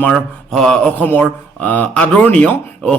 আমাৰ অসমৰ আদৰণীয়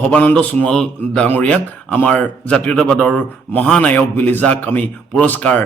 সবানন্দ সোণোৱাল ডাঙৰীয়াক আমাৰ জাতীয়তাবাদৰ মহানায়ক বুলি যাক আমি পুৰস্কাৰ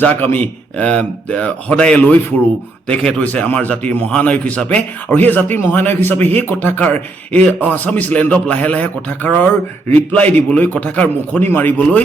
যাক আমি সদায়ে লৈ ফুৰোঁ তেখেত হৈছে আমাৰ জাতিৰ মহানায়ক হিচাপে। আৰু সেই জাতিৰ মহানায়ক হিচাপে সেই কথাষাৰ এই আছামিছ লেণ্ডত লাহে লাহে কথাষাৰৰ ৰিপ্লাই দিবলৈ কথাষাৰ মুখনি মাৰিবলৈ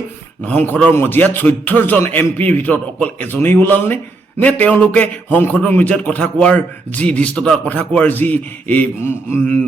সংসদৰ মজিয়াত চৈধ্যজন এম পিৰ ভিতৰত অকল এজনেই ওলালনে? নে তেওঁলোকে সংসদৰ মজিয়াত কথা কোৱাৰ যি ধৃষ্টতা, কথা কোৱাৰ যি এই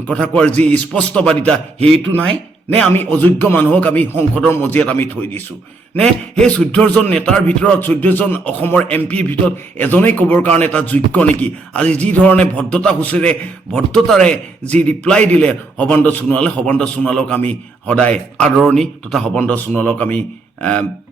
কথা কোৱাৰ যি স্পষ্টবাদিতা, সেইটো নাই। নে আমি অযোগ্য মানুহক আমি সংসদৰ মজিয়াত আমি থৈ দিছোঁ। নে সেই চৈধ্যজন নেতাৰ ভিতৰত, চৈধ্যজন অসমৰ এম পিৰ ভিতৰত এজনেই ক'বৰ কাৰণে তাত যোগ্য নেকি? আজি যি ধৰণে ভদ্ৰতা সূচীৰে ভদ্ৰতাৰে যি ৰিপ্লাই দিলে সৰ্বানন্দ সোণোৱালে সৰ্বানন্দ সোণোৱালক আমি সদায় আদৰণি, তথা সৰ্বানন্দ সোণোৱালক আমি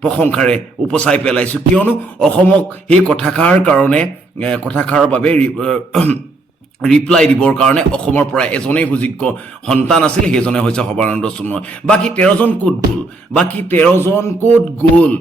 প্ৰশংসাৰে উপচাই পেলাইছোঁ। কিয়নো অসমক সেই কথাষাৰ কাৰণে কথাষাৰৰ বাবে ৰিপ্লাই দিবৰ কাৰণে অসমৰ পৰা এজনেই সুযোগ্য সন্তান আছিল, সেইজনে হৈছে সৰ্বানন্দ সোণোৱাল। বাকী তেৰজন ক'ত গ'ল? বাকী তেৰজন ক'ত গ'ল?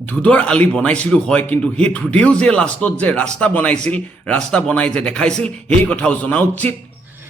ধুদৰ আলি বনাইছিলোঁ হয়, কিন্তু সেই ধুদেও যে লাষ্টত যে ৰাস্তা বনাইছিল, ৰাস্তা বনাই যে দেখাইছিল, সেই কথাও জনা উচিত।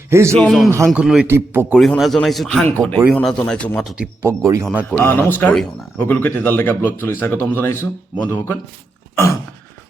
সেইজন সাংসদলৈ টিপ্পক গৰিহণা জনাইছো সাংসদে। গৰিহণা জনাইছো মাথো টিপ্পক গৰিহণা নমস্কাৰ সকলোকে তেজাল ডেকা ব্লগ চলি স্বাগতম জনাইছোঁ বন্ধুসকল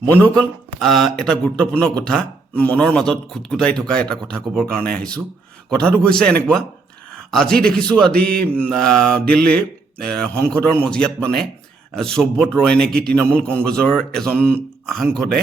বন্ধুসকল এটা গুৰুত্বপূৰ্ণ কথা মনৰ মাজত খুটকুটাই থকা এটা কথা ক'বৰ কাৰণে আহিছোঁ কথাটো হৈছে এনেকুৱা আজি দেখিছোঁ আজি দিল্লীৰ সংসদৰ মজিয়াত মানে সৌব্যত ৰয় নেকি তৃণমূল কংগ্ৰেছৰ এজন সাংসদে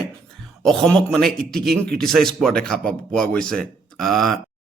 অসমক মানে ইটিকিং ক্ৰিটিচাইজ কৰা দেখা পোৱা গৈছে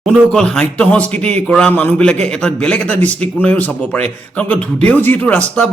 বন্ধুসকল সাহিত্য সংস্কৃতি কৰা মানুহবিলাকে এটা বেলেগ এটা দৃষ্টিকোণেও চাব পাৰে। কাৰণ ধুদেও যিহেতু ৰাস্তা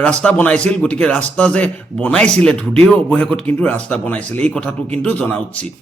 ৰাস্তা বনাইছিল, গতিকে ৰাস্তা যে বনাইছিলে, ধুদেও অৱশেষত কিন্তু ৰাস্তা বনাইছিলে। এই কথাটো কিন্তু জনা উচিত।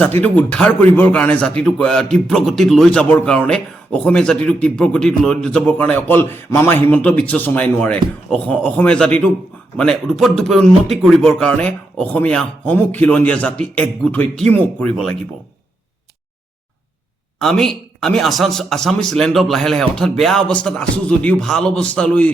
জাতিটোক উদ্ধাৰ কৰিবৰ কাৰণে, জাতিটোক তীব্ৰ গতিত লৈ যাবৰ কাৰণে, অসমীয়া জাতিটোক তীব্ৰ গতিত লৈ যাবৰ কাৰণে অকল মামা হিমন্ত বিশ্ব শৰ্মাই নোৱাৰে। অস- অসমীয়া জাতিটোক মানে ৰূপত দুপে উন্নতি কৰিবৰ কাৰণে অসমীয়া সমূহ খিলঞ্জীয়া জাতি একগোট হৈ টিম ৱৰ্ক কৰিব লাগিব। আমি আমি আছাম আছামিছ লেণ্ডত লাহে লাহে অৰ্থাৎ বেয়া অৱস্থাত আছোঁ যদিও ভাল অৱস্থালৈ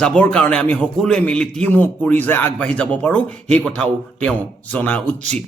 যাবৰ কাৰণে আমি সকলোৱে মিলি টিম ৱৰ্ক কৰি যে আগবাঢ়ি যাব পাৰোঁ সেই কথাও তেওঁ জনা উচিত।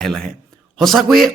লাহে লাহে। সঁচাকৈয়ে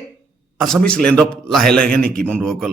আছামিছ লেণ্ডত লাহে লাহে নেকি বন্ধুসকল?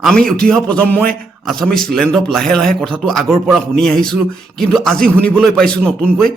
আমি উঠি অহা প্ৰজন্মই আছামিছ লেণ্ডত লাহে লাহে কথাটো আগৰ পৰা শুনি আহিছোঁ কিন্তু আজি শুনিবলৈ পাইছোঁ নতুনকৈ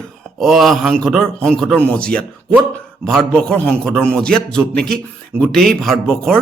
সাংসদৰ সংসদৰ মজিয়াত। ক'ত? ভাৰতবৰ্ষৰ সংসদৰ মজিয়াত য'ত নেকি গোটেই ভাৰতবৰ্ষৰ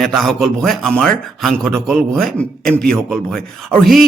নেতাসকল বহে আমাৰ সাংসদসকল বহে এম পিসকল বহে। আৰু সেই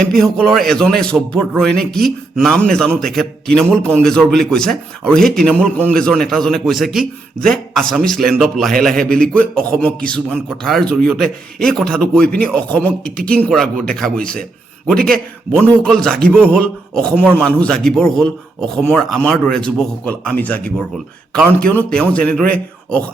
এম পিসকলৰ এজনে সব্যত ৰয় নে কি নাম নেজানো তেখেত তৃণমূল কংগ্ৰেছৰ বুলি কৈছে। আৰু সেই তৃণমূল কংগ্ৰেছৰ নেতাজনে কৈছে কি যে আছামিছ লেণ্ডত লাহে লাহে বুলি কৈ অসমক কিছুমান কথাৰ জৰিয়তে এই কথাটো কৈ পিনি অসমক ইটিকিং কৰা দেখা গৈছে। গতিকে বন্ধুসকল জাগিবৰ হ'ল অসমৰ মানুহ জাগিবৰ হ'ল অসমৰ আমাৰ দৰে যুৱকসকল আমি জাগিবৰ হ'ল। কাৰণ কিয়নো তেওঁ যেনেদৰে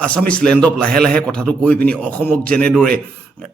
আছামিছ লেণ্ডত লাহে লাহে কথাটো কৈ পিনি অসমক যেনেদৰে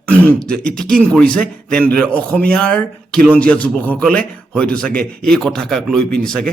ইটিকিং কৰিছে তেনেদৰে অসমীয়াৰ খিলঞ্জীয়া যুৱকসকলে হয়তো চাগে এই কথাকাক লৈ পিনি চাগে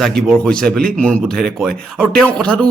জাগিবৰ হৈছে বুলি মোৰ বোধেৰে কয়। আৰু তেওঁ কথাটো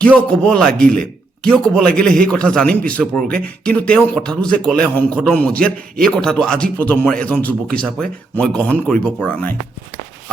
কিয় ক'ব লাগিলে? কিয় ক'ব লাগিলে সেই কথা জানিম পিছে পৰকে। কিন্তু তেওঁ কথাটো যে ক'লে সংসদৰ মজিয়াত এই কথাটো আজি প্ৰজন্মৰ এজন যুৱক হিচাপে মই গ্ৰহণ কৰিব পৰা নাই।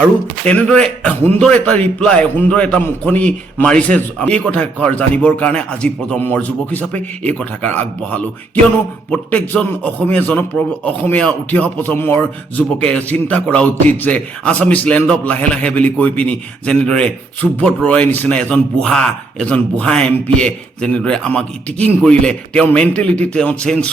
আৰু তেনেদৰে সুন্দৰ এটা ৰিপ্লাই সুন্দৰ এটা মুখনি মাৰিছে এই কথাষাৰ জানিবৰ কাৰণে আজি প্ৰজন্মৰ যুৱক হিচাপে এই কথাষাৰ আগবঢ়ালোঁ। কিয়নো প্ৰত্যেকজন অসমীয়া জনপ্ৰ অসমীয়া উঠি অহা প্ৰজন্মৰ যুৱকে চিন্তা কৰা উচিত যে আছামিছ লেণ্ডত লাহে লাহে বুলি কৈ পিনি যেনেদৰে সুব্ৰত ৰয় নিচিনা এজন বুঢ়া এজন বুঢ়া এম পিয়ে যেনেদৰে আমাক ইটিকিং কৰিলে, তেওঁৰ মেণ্টেলিটি তেওঁ চেঞ্জ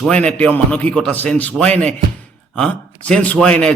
হোৱাই নাই, তেওঁৰ মানসিকতা চেঞ্জ হোৱাই নাই, হা? চেঞ্জ হোৱাই নাই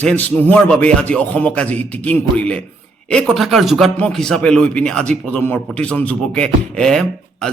চেঞ্জ নোহোৱাৰ বাবেই আজি অসমক আজি ইটিকিং কৰিলে। এই কথাষাৰ যোগাত্মক হিচাপে লৈ পিনি আজি প্ৰজন্মৰ প্ৰতিজন যুৱকে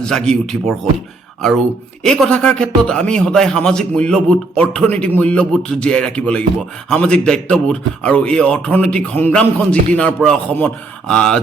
জাগি উঠিবৰ হ'ল। আৰু এই কথাষাৰ ক্ষেত্ৰত আমি সদায় সামাজিক মূল্যবোধ, অৰ্থনৈতিক মূল্যবোধ জীয়াই ৰাখিব লাগিব। সামাজিক দায়িত্ববোধ আৰু এই অৰ্থনৈতিক সংগ্ৰামখন যিদিনাৰ পৰা অসমত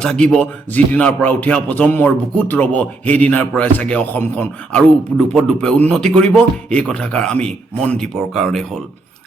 জাগিব, যিদিনাৰ পৰা উঠি অহা প্ৰজন্মৰ বুকুত ৰ'ব, সেইদিনাৰ পৰাই চাগে অসমখন আৰু দুপত দুপে উন্নতি কৰিব। এই কথাষাৰ আমি মন দিবৰ কাৰণে হ'ল।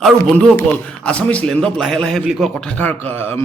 আৰু বন্ধুসকল আছামিজ লেণ্ডত লাহে লাহে বুলি কোৱা কথাষাৰ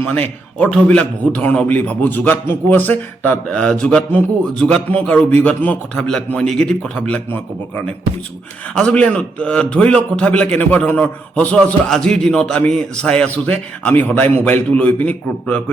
মানে অৰ্থবিলাক বহুত ধৰণৰ বুলি ভাবোঁ। যোগাত্মকো আছে তাত যোগাত্মকো যোগাত্মক আৰু বিয়োগাত্মক কথাবিলাক মই নিগেটিভ কথাবিলাক মই ক'বৰ কাৰণে কৈছোঁ আচলতে আহ, ধৰি লওক কথাবিলাক এনেকুৱা ধৰণৰ। সচৰাচৰ আজিৰ দিনত আমি চাই আছোঁ যে আমি সদায় মোবাইলটো লৈ পিনি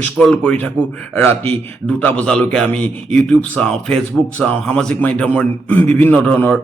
স্ক্ৰল কৰি থাকোঁ। ৰাতি দুটা বজালৈকে আমি ইউটিউব চাওঁ ফেচবুক চাওঁ সামাজিক মাধ্যমৰ বিভিন্ন ধৰণৰ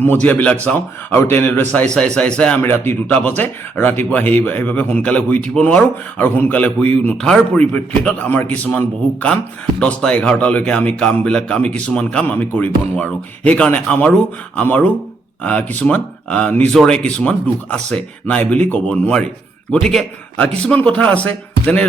মজিয়াবিলাক চাওঁ আৰু তেনেদৰে চাই চাই চাই চাই আমি ৰাতি দুটা বাজে ৰাতিপুৱা সেই, সেইবাবে সোনকালে শুই উঠিব নোৱাৰোঁ আৰু সোনকালে শুই নুঠাৰ পৰিপ্ৰেক্ষিতত আমাৰ কিছুমান বহু কাম, দহটা, এঘাৰটালৈকে আমি কামবিলাক, আমি কিছুমান কাম আমি কৰিব নোৱাৰোঁ। সেইকাৰণে আমাৰো আমাৰো কিছুমান নিজৰে কিছুমান দুখ আছে, নাই বুলি ক'ব নোৱাৰি। গতিকে কিছুমান কথা আছে, যেনে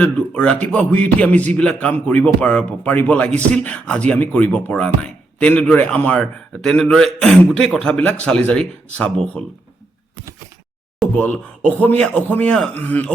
ৰাতিপুৱা শুই উঠি আমি যিবিলাক কাম কৰিব পাৰ- পাৰিব লাগিছিল, আজি আমি কৰিব পৰা নাই। তেনেদৰে আমাৰ, তেনেদৰে গোটেই কথাবিলাক চালি জাৰি চাব হ'ল। গ'ল, অসমীয়া অসমীয়া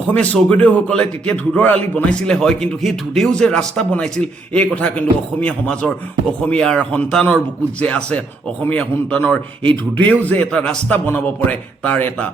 অসমীয়া স্বৰ্গদেউসকলে তেতিয়া ধোদৰ আলি বনাইছিলে হয়, কিন্তু সেই ধোদেও যে ৰাস্তা বনাইছিল, এই কথা কিন্তু অসমীয়া সমাজৰ, অসমীয়াৰ সন্তানৰ বুকুত যে আছে, অসমীয়া সন্তানৰ এই ধোদেও যে এটা ৰাস্তা বনাব পাৰে, তাৰ এটা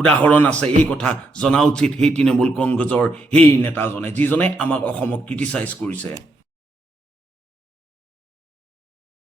উদাহৰণ আছে। এই কথা জনা উচিত সেই তৃণমূল কংগ্ৰেছৰ সেই নেতাজনে, যিজনে আমাক অসমক ক্ৰিটিচাইজ কৰিছে।